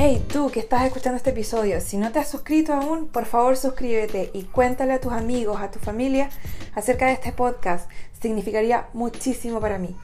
Hey, tú que estás escuchando este episodio, si no te has suscrito aún, por favor suscríbete y cuéntale a tus amigos, a tu familia acerca de este podcast. Significaría muchísimo para mí.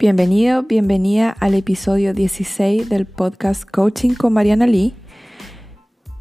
Bienvenido, bienvenida al episodio 16 del podcast Coaching con Mariana Lee.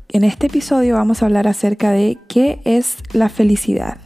En este episodio vamos a hablar acerca de qué es la felicidad.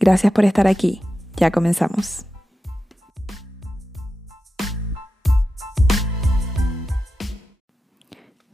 Gracias por estar aquí. Ya comenzamos.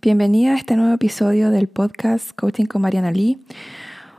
Bienvenida a este nuevo episodio del podcast Coaching con Mariana Lee.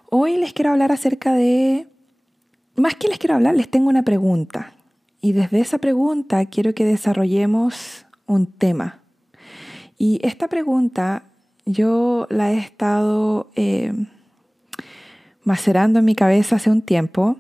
Hoy les quiero hablar acerca de... Más que les quiero hablar, les tengo una pregunta. Y desde esa pregunta quiero que desarrollemos un tema. Y esta pregunta yo la he estado eh, macerando en mi cabeza hace un tiempo,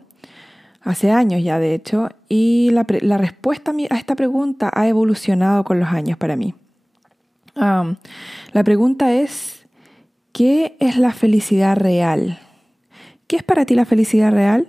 hace años ya de hecho, y la, respuesta a esta pregunta ha evolucionado con los años para mí. la pregunta es, ¿qué es la felicidad real? ¿Qué es para ti la felicidad real?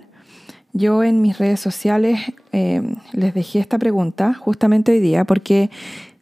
Yo en mis redes sociales eh, les dejé esta pregunta justamente hoy día porque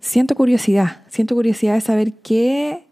siento curiosidad, siento curiosidad de saber qué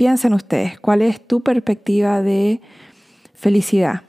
piensan ustedes? ¿Cuál es tu perspectiva de felicidad?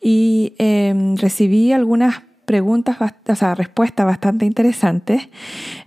Y em, recibí algunas preguntas, o sea, respuestas bastante interesantes.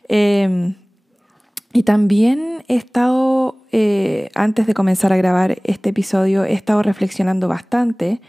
Em, y también he estado, eh, antes de comenzar a grabar este episodio, he estado reflexionando bastante.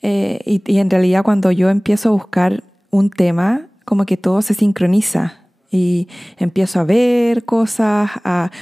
Eh, y en realidad cuando yo empiezo a buscar un tema, como que todo se sincroniza y empiezo a ver cosas.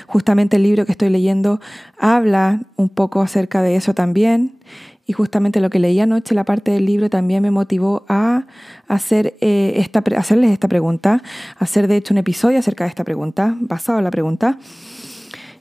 justamente el libro que estoy leyendo habla un poco acerca de eso también. Y justamente lo que leí anoche, la parte del libro, también me motivó a hacer, eh, esta, hacerles esta pregunta, hacer de hecho un episodio acerca de esta pregunta, basado en la pregunta.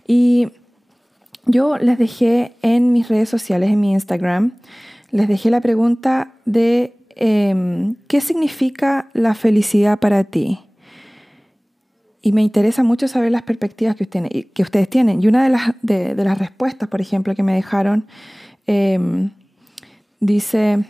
Y yo les dejé en mis redes sociales, en mi Instagram, les dejé la pregunta de em, ¿qué significa la felicidad para ti? Y me interesa mucho saber las perspectivas que, ustedes tienen. Y una de las, de, las respuestas, por ejemplo, que me dejaron, em, dice,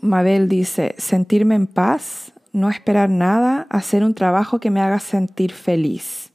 Mabel dice, sentirme en paz, no esperar nada, hacer un trabajo que me haga sentir feliz.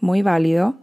Muy válido.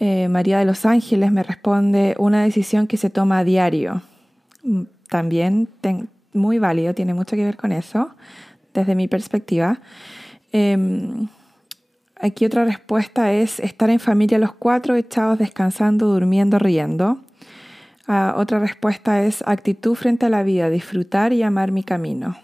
Eh, María de los Ángeles me responde, una decisión que se toma a diario. Mm, también muy válido, tiene mucho que ver con eso, desde mi perspectiva. Em, Aquí otra respuesta es estar en familia los cuatro, echados descansando, durmiendo, riendo. Ah, otra respuesta es actitud frente a la vida, disfrutar y amar mi camino.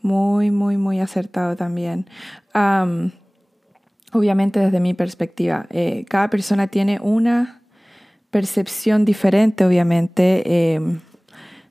Muy, muy, muy acertado también. obviamente desde mi perspectiva, eh, cada persona tiene una percepción diferente, obviamente, em,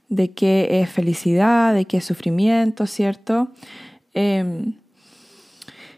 de qué es felicidad, de qué es sufrimiento, ¿cierto? Em,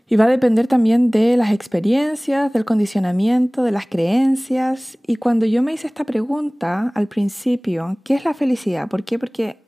y va a depender también de las experiencias, del condicionamiento, de las creencias. Y cuando yo me hice esta pregunta al principio, ¿qué es la felicidad? ¿Por qué? Porque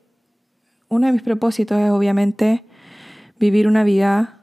uno de mis propósitos es obviamente vivir una vida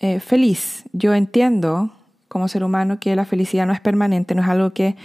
eh, feliz. Yo entiendo como ser humano que la felicidad no es permanente, no es algo que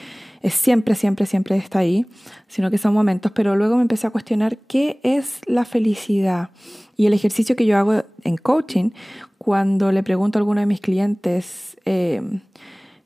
es siempre, siempre, siempre está ahí, sino que son momentos. Pero luego me empecé a cuestionar qué es la felicidad. Y el ejercicio que yo hago en coaching, cuando le pregunto a alguno de mis clientes eh,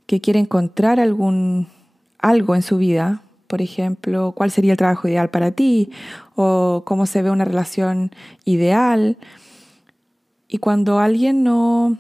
que quiere encontrar algún, algo en su vida, por ejemplo, cuál sería el trabajo ideal para ti o cómo se ve una relación ideal. Y cuando alguien no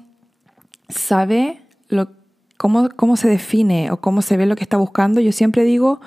sabe lo, cómo, cómo se define o cómo se ve lo que está buscando, yo siempre digo,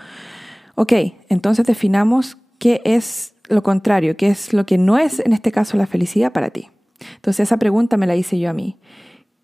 ok, entonces definamos qué es lo contrario, qué es lo que no es en este caso la felicidad para ti. Entonces esa pregunta me la hice yo a mí.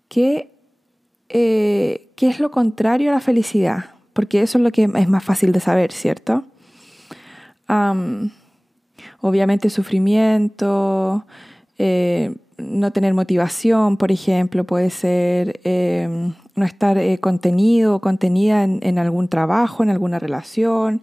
¿Qué, eh, ¿qué es lo contrario a la felicidad? Porque eso es lo que es más fácil de saber, ¿cierto? obviamente sufrimiento, eh, no tener motivación, por ejemplo, puede ser em, no estar eh, contenido o contenida en, algún trabajo, en alguna relación,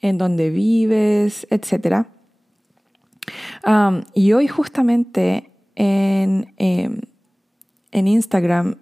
en donde vives, etc. y hoy justamente en, em, en Instagram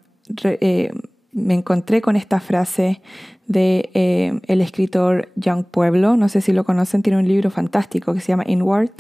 eh, me encontré con esta frase de eh, el escritor Young Pueblo, no sé si lo conocen, tiene un libro fantástico que se llama Inward,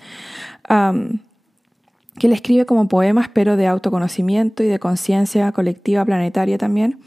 que él escribe como poemas, pero de autoconocimiento y de conciencia colectiva planetaria también.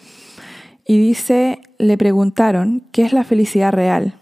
Y dice, le preguntaron, ¿qué es la felicidad real?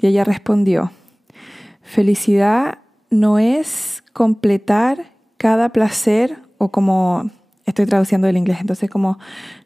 Y ella respondió, felicidad no es completar cada placer o como, estoy traduciendo del inglés, entonces como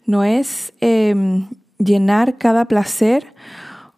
no es em, llenar cada placer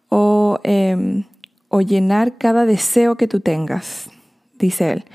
o, em, o llenar cada deseo que tú tengas, dice él.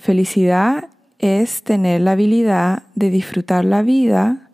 Felicidad es tener la habilidad de disfrutar la vida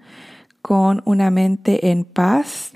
con una mente en paz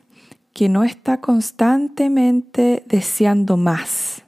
que no está constantemente deseando más.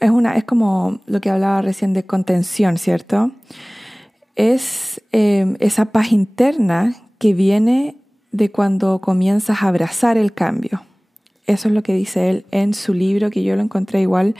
Es, una, es como lo que hablaba recién de contención, ¿cierto? Es em, esa paz interna que viene de cuando comienzas a abrazar el cambio. Eso es lo que dice él en su libro, que yo lo encontré igual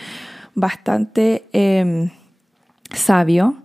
bastante em, sabio.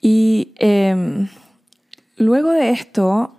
Y em, luego de esto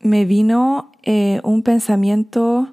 me vino eh, un pensamiento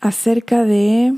acerca de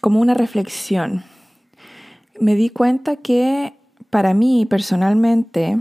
como una reflexión. Me di cuenta que para mí personalmente,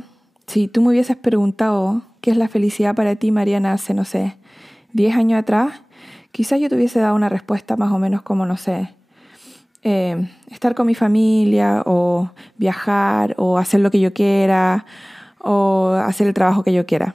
si tú me hubieses preguntado qué es la felicidad para ti, Mariana, hace, no sé, 10 años atrás, quizás yo te hubiese dado una respuesta más o menos como, no sé, eh, estar con mi familia o viajar o hacer lo que yo quiera o hacer el trabajo que yo quiera.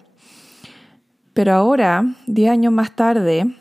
Pero ahora, 10 años más tarde,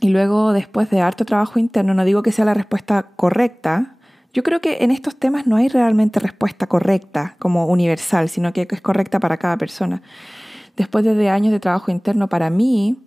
y luego después de harto trabajo interno, no digo que sea la respuesta correcta, yo creo que en estos temas no hay realmente respuesta correcta como universal, sino que es correcta para cada persona. Después de años de trabajo interno, para mí,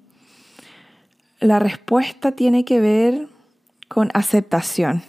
la respuesta tiene que ver con aceptación.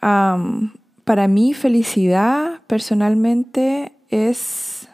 para mí, felicidad personalmente es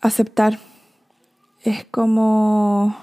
aceptar. Es como...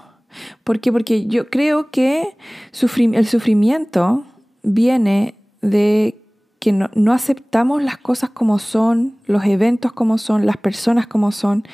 ¿Por qué? Porque yo creo que el sufrimiento viene de que no, no, aceptamos las cosas como son, los eventos como son, las personas como son.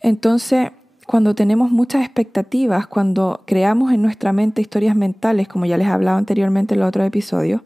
Entonces, cuando tenemos muchas expectativas, cuando creamos en nuestra mente historias mentales, como ya les he anteriormente en el otro episodio,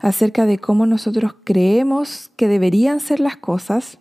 acerca de cómo nosotros creemos que deberían ser las cosas,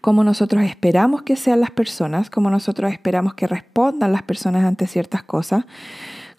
cómo nosotros esperamos que sean las personas, cómo nosotros esperamos que respondan las personas ante ciertas cosas,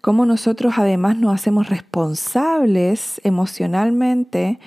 cómo nosotros además nos hacemos responsables emocionalmente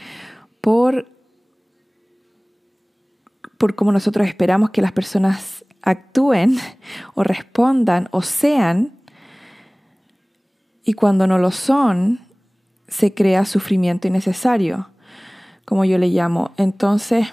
por, por cómo nosotros esperamos que las personas actúen o respondan o sean, y cuando no lo son, se crea sufrimiento innecesario, como yo le llamo. Entonces,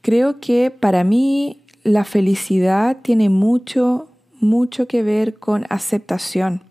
creo que para mí la felicidad tiene mucho, mucho que ver con aceptación.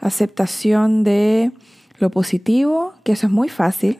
Aceptación de lo positivo, que eso es muy fácil.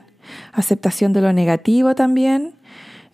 Aceptación de lo negativo también.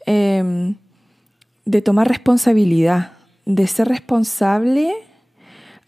Em, de tomar responsabilidad de ser responsable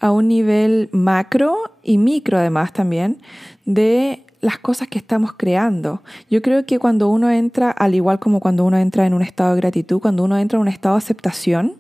a un nivel macro y micro además también de las cosas que estamos creando. Yo creo que cuando uno entra, al igual como cuando uno entra en un estado de gratitud, cuando uno entra en un estado de aceptación,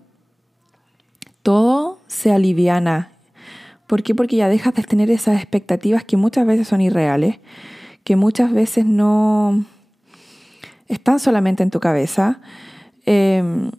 todo se aliviana. ¿Por qué? Porque ya dejas de tener esas expectativas que muchas veces son irreales, que muchas veces no están solamente en tu cabeza. Em,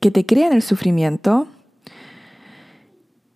que te crean el sufrimiento.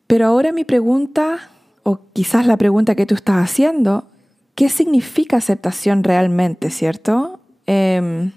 Pero ahora mi pregunta, o quizás la pregunta que tú estás haciendo, ¿qué significa aceptación realmente, cierto? Em,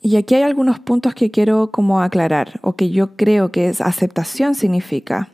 y aquí hay algunos puntos que quiero como aclarar, o que yo creo que es aceptación significa.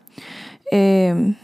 Em,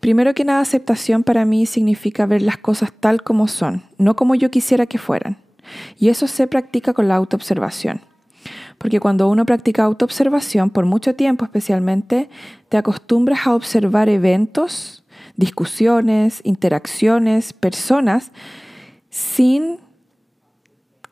primero que nada, aceptación para mí significa ver las cosas tal como son, no como yo quisiera que fueran. Y eso se practica con la autoobservación. Porque cuando uno practica autoobservación, por mucho tiempo especialmente, te acostumbras a observar eventos, discusiones, interacciones, personas, sin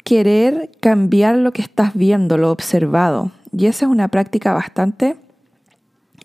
querer cambiar lo que estás viendo, lo observado. Y esa es una práctica bastante,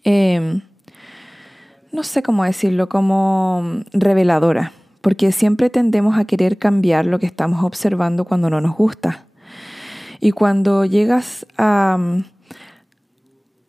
em, no sé cómo decirlo, como reveladora, porque siempre tendemos a querer cambiar lo que estamos observando cuando no nos gusta. Y cuando llegas a,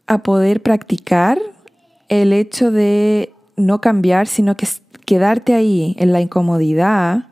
a poder practicar el hecho de no cambiar, sino que quedarte ahí en la incomodidad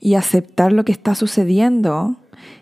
y aceptar lo que está sucediendo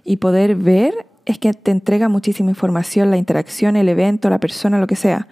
y poder ver, es que te entrega muchísima información, la interacción, el evento, la persona, lo que sea.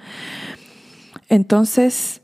Entonces,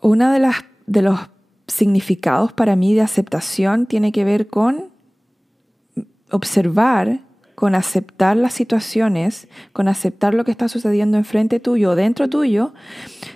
uno de, de los significados para mí de aceptación tiene que ver con observar, con aceptar las situaciones, con aceptar lo que está sucediendo enfrente tuyo dentro tuyo,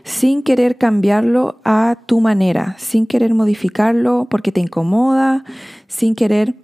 sin querer cambiarlo a tu manera, sin querer modificarlo porque te incomoda, sin querer,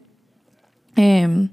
em,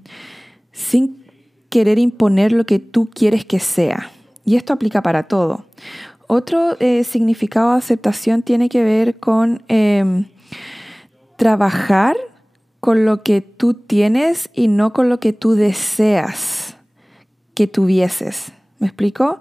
sin querer imponer lo que tú quieres que sea. Y esto aplica para todo. Otro eh, significado de aceptación tiene que ver con em, trabajar con lo que tú tienes y no con lo que tú deseas que tuvieses. ¿Me explico?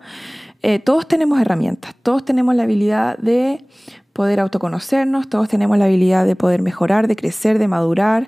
Eh, todos tenemos herramientas, todos tenemos la habilidad de poder autoconocernos, todos tenemos la habilidad de poder mejorar, de crecer, de madurar,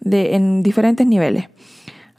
de, en diferentes niveles.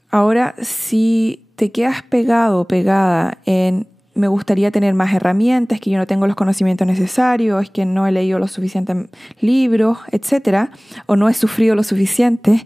Ahora, si te quedas pegado o pegada en me gustaría tener más herramientas, que yo no tengo los conocimientos necesarios, que no he leído los suficientes libros, etc. O no he sufrido lo suficiente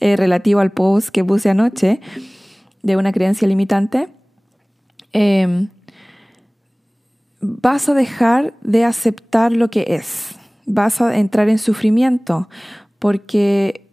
eh, relativo al post que puse anoche de una creencia limitante. Em, vas a dejar de aceptar lo que es. Vas a entrar en sufrimiento porque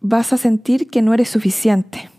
vas a sentir que no eres suficiente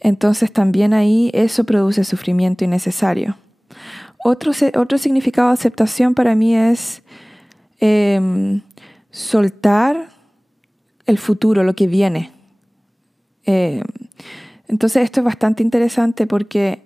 entonces también ahí eso produce sufrimiento innecesario. Otro, otro significado de aceptación para mí es em, soltar el futuro, lo que viene. Em, entonces esto es bastante interesante porque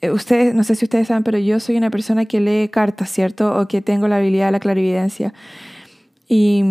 eh, ustedes, no sé si ustedes saben, pero yo soy una persona que lee cartas, ¿cierto? O que tengo la habilidad de la clarividencia. Y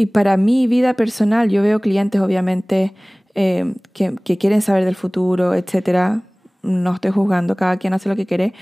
y para mi vida personal, yo veo clientes obviamente eh, que, quieren saber del futuro, etc. No estoy juzgando, cada quien hace lo que quiere.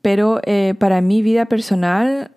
Pero eh, para mi vida personal,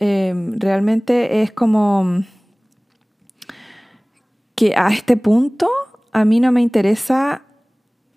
eh, realmente es como que a este punto a mí no me interesa,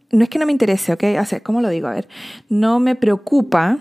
no es que no me interese, ¿ok? ¿Cómo lo digo? A ver, no me preocupa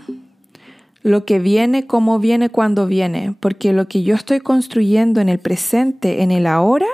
lo que viene, cómo viene, cuándo viene, porque lo que yo estoy construyendo en el presente, en el ahora,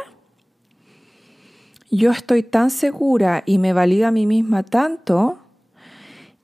yo estoy tan segura y me valida a mí misma tanto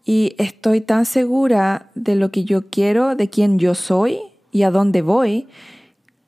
y estoy tan segura de lo que yo quiero, de quién yo soy y a dónde voy,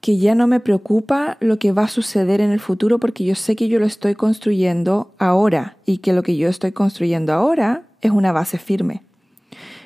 que ya no me preocupa lo que va a suceder en el futuro porque yo sé que yo lo estoy construyendo ahora y que lo que yo estoy construyendo ahora es una base firme.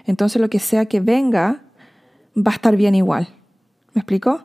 Entonces lo que sea que venga va a estar bien igual. ¿Me explico?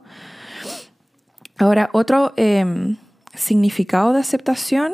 Ahora, otro em, significado de aceptación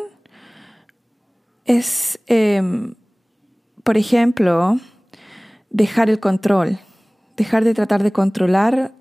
es, em, por ejemplo, dejar el control, dejar de tratar de controlar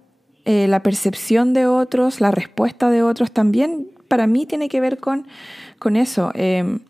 eh, la percepción de otros, la respuesta de otros, también para mí tiene que ver con, con eso. Em,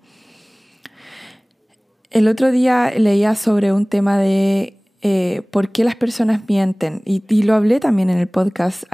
el otro día leía sobre un tema de eh, por qué las personas mienten. Y, lo hablé también en el podcast.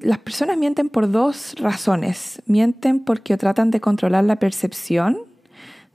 Las personas mienten por dos razones. Mienten porque tratan de controlar la percepción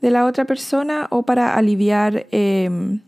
de la otra persona o para aliviar, em,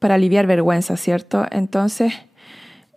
para aliviar vergüenza, ¿cierto? Entonces,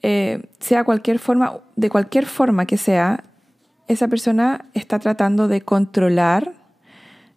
eh, sea cualquier forma, de cualquier forma que sea, esa persona está tratando de controlar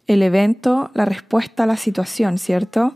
el evento, la respuesta a la situación, ¿cierto?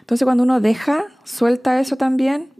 Entonces cuando uno deja, suelta eso también,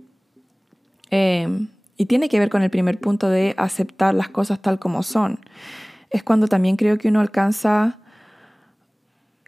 em, y tiene que ver con el primer punto de aceptar las cosas tal como son, es cuando también creo que uno alcanza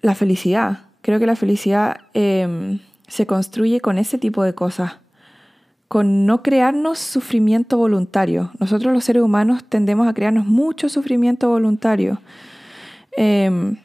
la felicidad. Creo que la felicidad em, se construye con ese tipo de cosas, con no crearnos sufrimiento voluntario. Nosotros los seres humanos tendemos a crearnos mucho sufrimiento voluntario. Em,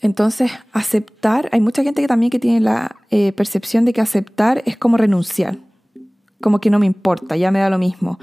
entonces, aceptar, hay mucha gente que también que tiene la eh, percepción de que aceptar es como renunciar, como que no me importa, ya me da lo mismo.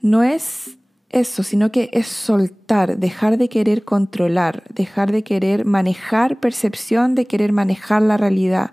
No es eso, sino que es soltar, dejar de querer controlar, dejar de querer manejar percepción, de querer manejar la realidad.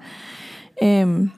Em,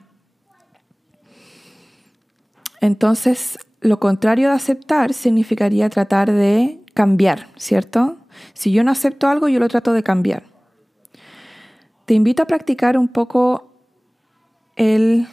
entonces, lo contrario de aceptar significaría tratar de cambiar, ¿cierto? Si yo no acepto algo, yo lo trato de cambiar. Te invito a practicar un poco el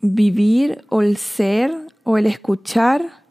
vivir o el ser o el escuchar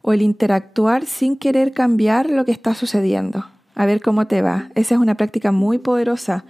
o el interactuar sin querer cambiar lo que está sucediendo. A ver cómo te va. Esa es una práctica muy poderosa.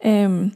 Em,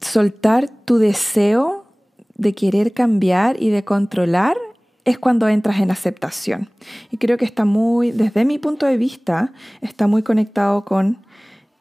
soltar tu deseo de querer cambiar y de controlar es cuando entras en aceptación. Y creo que está muy, desde mi punto de vista, está muy conectado con,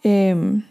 em,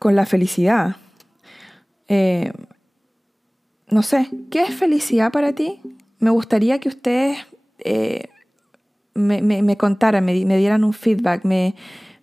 con la felicidad. Em, no sé, ¿qué es felicidad para ti? Me gustaría que ustedes eh, me, contaran, me, dieran un feedback, me,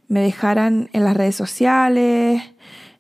dejaran en las redes sociales,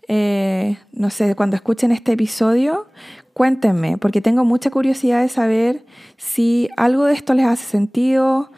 eh, no sé, cuando escuchen este episodio, cuéntenme, porque tengo mucha curiosidad de saber si algo de esto les hace sentido,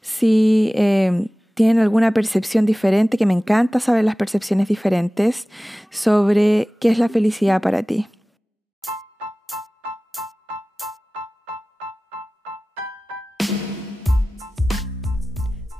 si eh, tienen alguna percepción diferente, que me encanta saber las percepciones diferentes sobre qué es la felicidad para ti.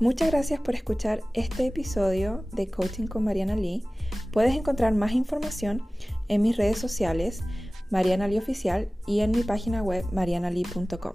Muchas gracias por escuchar este episodio de Coaching con Mariana Lee. Puedes encontrar más información en mis redes sociales Mariana Lee Oficial y en mi página web marianalee.com.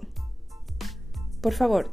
Por favor,